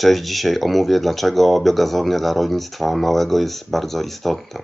Cześć, dzisiaj omówię, dlaczego biogazownia dla rolnictwa małego jest bardzo istotna.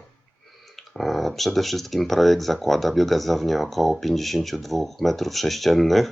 E, przede wszystkim projekt zakłada biogazownię około 52 m3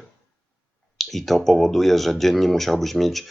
i to powoduje, że dziennie musiałbyś mieć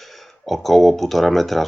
około 1,5 metra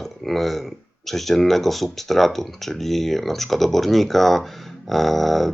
sześciennego substratu, czyli na przykład obornika, e,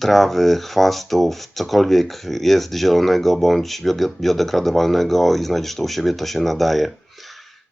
trawy, chwastów, cokolwiek jest zielonego bądź biodegradowalnego i znajdziesz to u siebie, to się nadaje.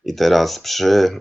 I teraz przy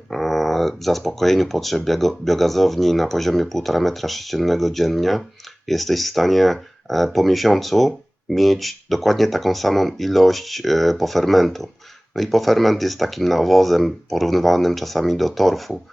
zaspokojeniu potrzeb biogazowni na poziomie 1,5 metra sześciennego dziennie jesteś w stanie e, po miesiącu mieć dokładnie taką samą ilość e, pofermentu. No i poferment jest takim nawozem porównywanym czasami do torfu.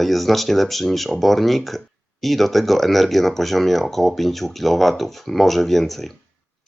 Jest znacznie lepszy niż obornik i do tego energię na poziomie około 5 kW, może więcej.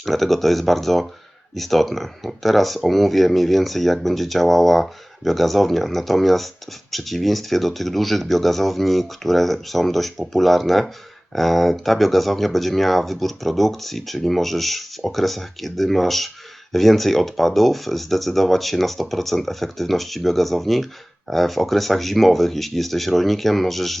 Dlatego to jest bardzo istotne. No teraz omówię mniej więcej jak będzie działała biogazownia. Natomiast w przeciwieństwie do tych dużych biogazowni, które są dość popularne, e, ta biogazownia będzie miała wybór produkcji, czyli możesz w okresach, kiedy masz więcej odpadów, zdecydować się na 100% efektywności biogazowni. E, w okresach zimowych, jeśli jesteś rolnikiem, możesz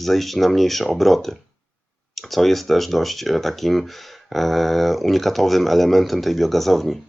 zejść na mniejsze obroty, co jest też dość e, takim unikatowym elementem tej biogazowni.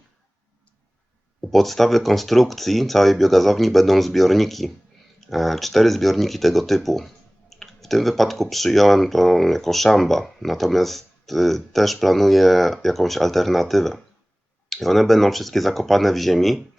U podstawy konstrukcji całej biogazowni będą zbiorniki. E, cztery zbiorniki tego typu. W tym wypadku przyjąłem to jako szamba, natomiast y, też planuję jakąś alternatywę. I one będą wszystkie zakopane w ziemi,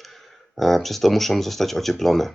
e, przez to muszą zostać ocieplone.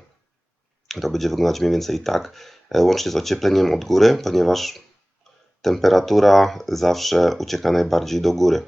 To będzie wyglądać mniej więcej tak, e, łącznie z ociepleniem od góry, ponieważ temperatura zawsze ucieka najbardziej do góry.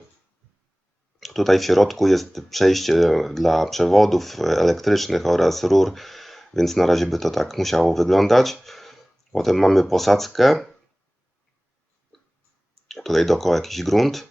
Tutaj w środku jest przejście dla przewodów elektrycznych oraz rur, więc na razie by to tak musiało wyglądać. Potem mamy posadzkę. Tutaj dookoła jakiś grunt.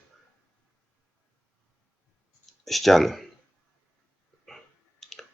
Ściany.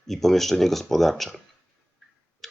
I pomieszczenie gospodarcze.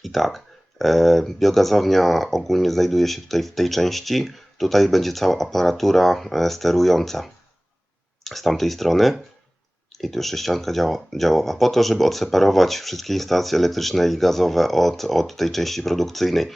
I tak, e, biogazownia ogólnie znajduje się tutaj w tej części. Tutaj będzie cała aparatura e, sterująca z tamtej strony i tu jeszcze ścianka działowa, po to, żeby odseparować wszystkie instalacje elektryczne i gazowe od, od tej części produkcyjnej.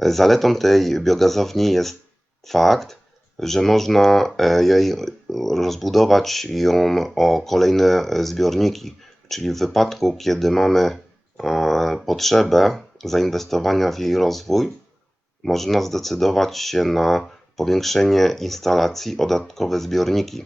Zaletą tej biogazowni jest fakt, że można e, jej rozbudować ją o kolejne zbiorniki, czyli w wypadku, kiedy mamy e, potrzebę zainwestowania w jej rozwój, można zdecydować się na powiększenie instalacji o dodatkowe zbiorniki.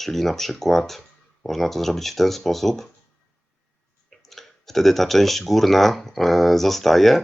Czyli na przykład można to zrobić w ten sposób. Wtedy ta część górna e, zostaje,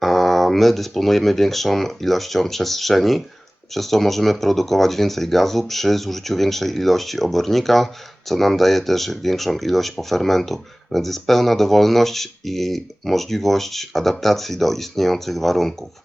a my dysponujemy większą ilością przestrzeni, przez co możemy produkować więcej gazu przy zużyciu większej ilości obornika, co nam daje też większą ilość pofermentu. Więc jest pełna dowolność i możliwość adaptacji do istniejących warunków.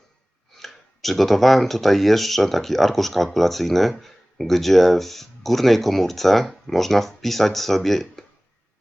Przygotowałem tutaj jeszcze taki arkusz kalkulacyjny, gdzie w górnej komórce można wpisać sobie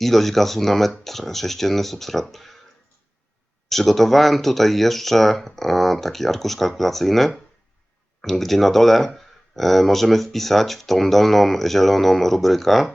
ilość gazu na metr sześcienny substrat. Przygotowałem tutaj jeszcze e, taki arkusz kalkulacyjny, gdzie na dole e, możemy wpisać w tą dolną zieloną rubrykę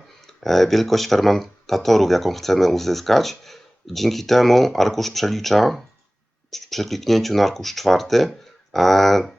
e, wielkość fermentatorów, jaką chcemy uzyskać. Dzięki temu arkusz przelicza przy kliknięciu na arkusz czwarty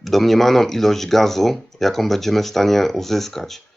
domniemaną ilość gazu, jaką będziemy w stanie uzyskać.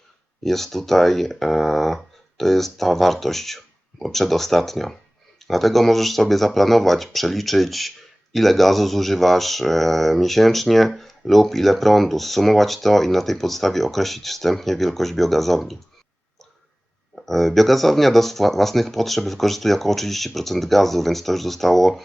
Jest tutaj, e, to jest ta wartość przedostatnia. Dlatego możesz sobie zaplanować, przeliczyć ile gazu zużywasz e, miesięcznie lub ile prądu, zsumować to i na tej podstawie określić wstępnie wielkość biogazowni. E, biogazownia do własnych potrzeb wykorzystuje około 30% gazu, więc to już zostało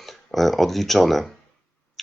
odliczone.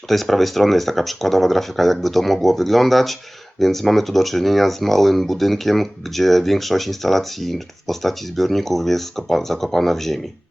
Tutaj z prawej strony jest taka przykładowa grafika, jakby to mogło wyglądać, więc mamy tu do czynienia z małym budynkiem, gdzie większość instalacji w postaci zbiorników jest zakopana w ziemi.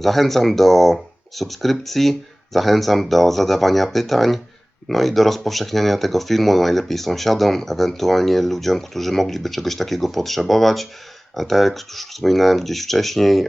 Zachęcam do subskrypcji, zachęcam do zadawania pytań, no i do rozpowszechniania tego filmu najlepiej sąsiadom, ewentualnie ludziom, którzy mogliby czegoś takiego potrzebować. A tak jak już wspominałem gdzieś wcześniej,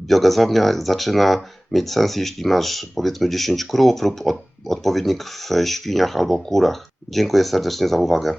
biogazownia zaczyna mieć sens, jeśli masz powiedzmy 10 krów lub odpowiednik w świniach albo kurach. Dziękuję serdecznie za uwagę.